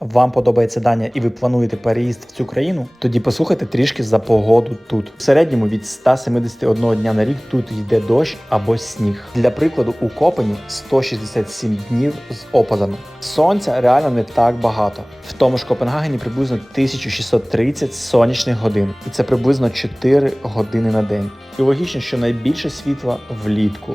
вам подобається Данія і ви плануєте переїзд в цю країну, тоді послухайте трішки за погоду тут. В середньому від 171 дня на рік тут йде дощ або сніг. Для прикладу, у Копені 167 днів з опадами. Сонця реально не так багато. В тому ж Копенгагені приблизно 1630 сонячних годин, і це приблизно 4 години на день. І логічно, що найбільше світла влітку,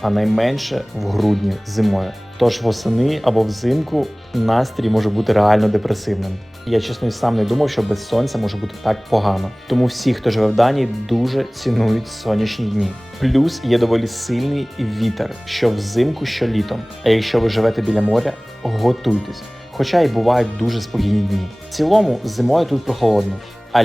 а найменше в грудні зимою. Тож восени або взимку настрій може бути реально депресивним. Я чесно і сам не думав, що без сонця може бути так погано. Тому всі, хто живе в Данії, дуже цінують сонячні дні. Плюс є доволі сильний вітер, що взимку, що літом. А якщо ви живете біля моря, готуйтесь. Хоча й бувають дуже спокійні дні. В цілому зимою тут прохолодно, а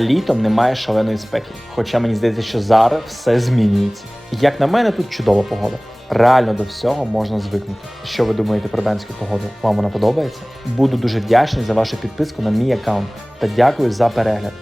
літом немає шаленої спеки. Хоча мені здається, що зараз все змінюється. Як на мене, тут чудова погода. Реально до всього можна звикнути. Що ви думаєте про данську погоду? Вам вона подобається? Буду дуже вдячний за вашу підписку на мій аккаунт та дякую за перегляд.